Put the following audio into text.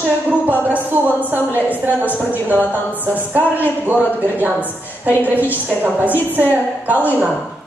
младшая группа образцового ансамбля эстрадно-спортивного танца «Скарлетт. Город Бердянск». Хореографическая композиция «Колына».